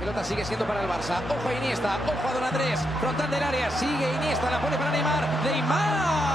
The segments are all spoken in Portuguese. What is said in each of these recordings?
pelota sigue siendo para el Barça. Ojo a Iniesta, ojo a Don Andrés. Frontal del área, sigue Iniesta, la pone para Neymar. Neymar.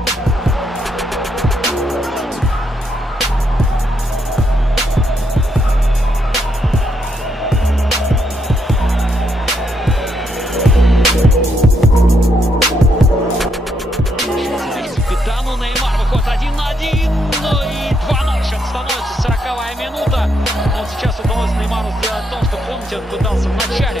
минута. Но сейчас удалось Неймару сделать то, что, помните, он пытался в начале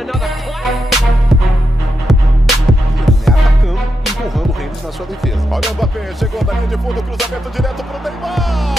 Atacando, empurrando o Reynolds na sua defesa. Olha o Mbappé, chegou da linha de fundo, cruzamento direto pro Neymar.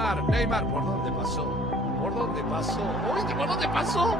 Neymar, Neymar, ¿por dónde pasó? ¿Por dónde pasó? ¿Por por dónde pasó?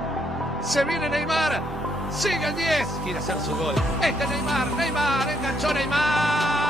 Se viene Neymar, sigue el 10, quiere hacer su gol. Este Neymar, Neymar, enganchó Neymar.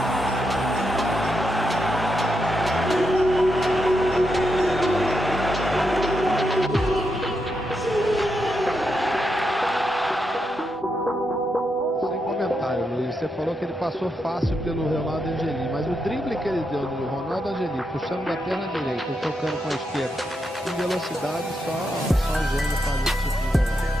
Passou fácil pelo Ronaldo Angeli, mas o drible que ele deu do Ronaldo Angeli, puxando da perna direita e tocando com a esquerda, com velocidade, só, só o gênio faz esse tipo de jogada.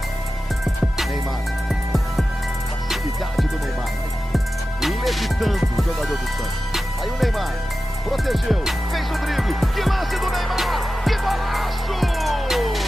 Neymar. Facilidade do Neymar. Levitando o jogador do Santos. Aí o Neymar protegeu, fez o drible. Que lance do Neymar! Que golaço!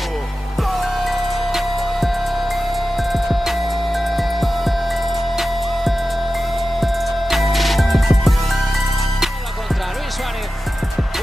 Suárez.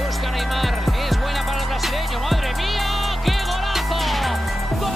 Busca Neymar. Es buena para el brasileño. ¡Madre mía! ¡Qué golazo! ¡Gol!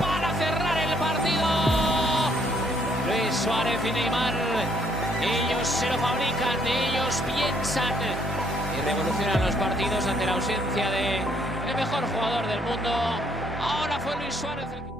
Para cerrar el partido. Luis Suárez y Neymar. Ellos se lo fabrican, ellos piensan y revolucionan los partidos ante la ausencia de el mejor jugador del mundo. Ahora fue Luis Suárez el.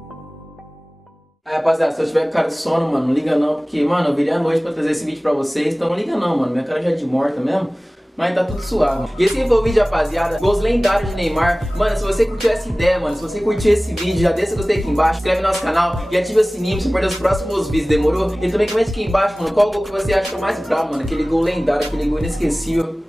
Aí, rapaziada, se eu tiver cara de sono, mano, não liga não, porque, mano, eu virei a noite pra trazer esse vídeo pra vocês, então não liga não, mano, minha cara já é de morta mesmo. Mas tá tudo suave. E esse foi o vídeo, rapaziada. Gols lendários de Neymar. Mano, se você curtiu essa ideia, mano, se você curtiu esse vídeo, já deixa o gostei aqui embaixo, inscreve no nosso canal e ativa o sininho pra perder os próximos vídeos, demorou? E também comente aqui embaixo, mano, qual gol que você acha mais bravo, mano. Aquele gol lendário, aquele gol inesquecível.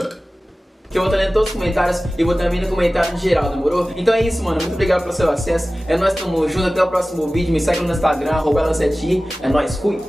Que eu vou estar lendo todos os comentários e vou também no comentário geral, demorou? Então é isso, mano. Muito obrigado pelo seu acesso. É nóis, tamo junto. Até o próximo vídeo. Me segue no Instagram, arroba É nóis, fui!